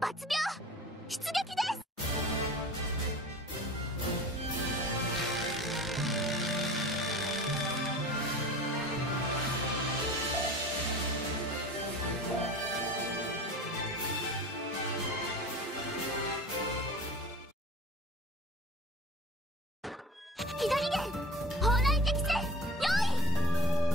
抜病？出撃です。左弦蓬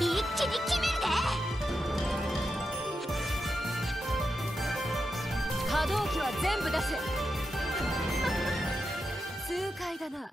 一気に決めるで。波動機は全部出せ。痛快だな。やっ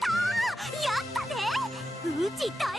たー！やったでうち大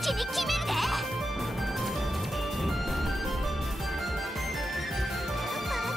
決めるで。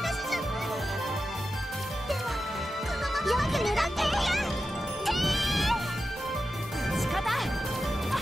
私じゃ無理ではこのままよく狙って仕方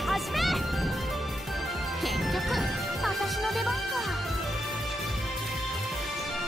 始め。結局私の出番か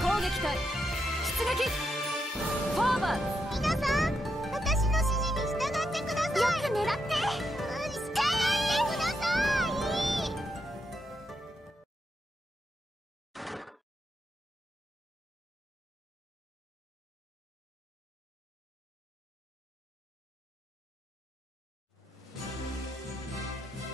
攻撃隊出撃。フォーバー。皆さん私の指示に従ってください。よく狙って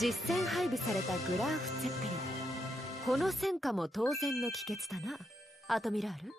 実戦配備されたグラーフ・ツェッペリン。この戦果も当然の帰結だな。アトミラール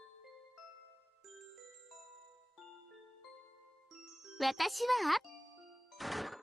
私は？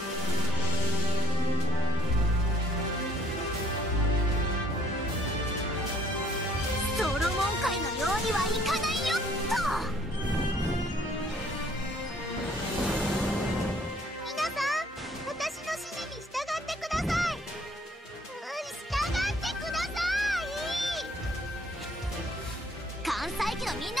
関西機のみんな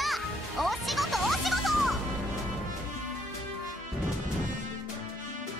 お仕事お仕事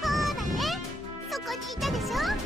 ほらねそこにいたでしょあかん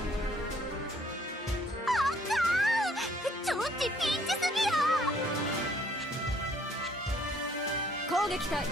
ちょっちピンチすぎや攻撃隊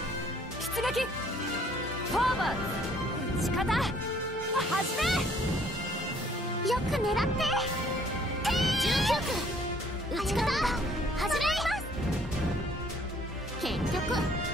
出撃フォーバー仕方始めよく狙って19区打ち方始めます結局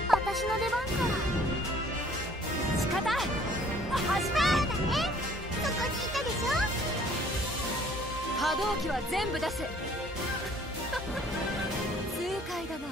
私の出番か仕方始めそうだねそこにいたでしょ波動機は全部出せ痛快だな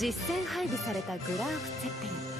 実戦配備されたグラーフセッン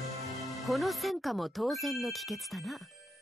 この戦果も当然の帰結だな。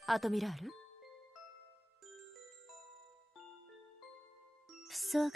アトミラール不相が。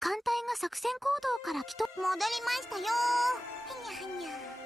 艦隊が作戦行動から来と。戻りましたよはにゃはにゃ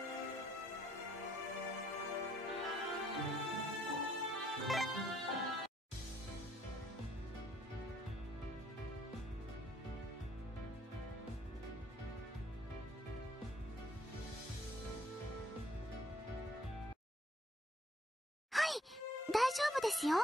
ですよ。